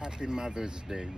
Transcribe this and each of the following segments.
Happy Mother's Day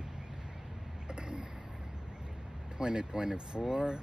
2024.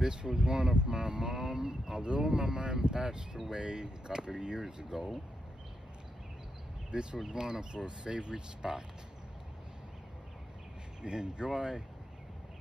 This was one of my mom, although my mom passed away a couple of years ago, this was one of her favorite spots. Enjoy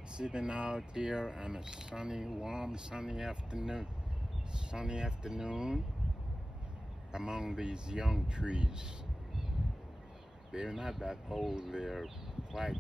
sitting out here on a sunny, warm, sunny afternoon, sunny afternoon among these young trees. They're not that old, they're quite,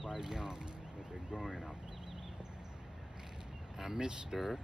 quite young, but they're growing up. I missed her,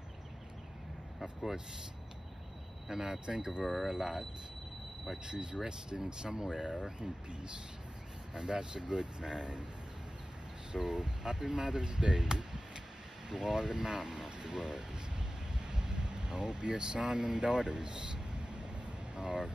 of course, and I think of her a lot, but she's resting somewhere in peace, and that's a good thing. So, happy Mother's Day to all the moms of the world. I hope your son and daughters are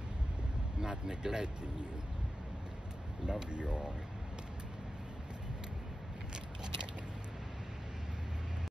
not neglecting you. Love you all.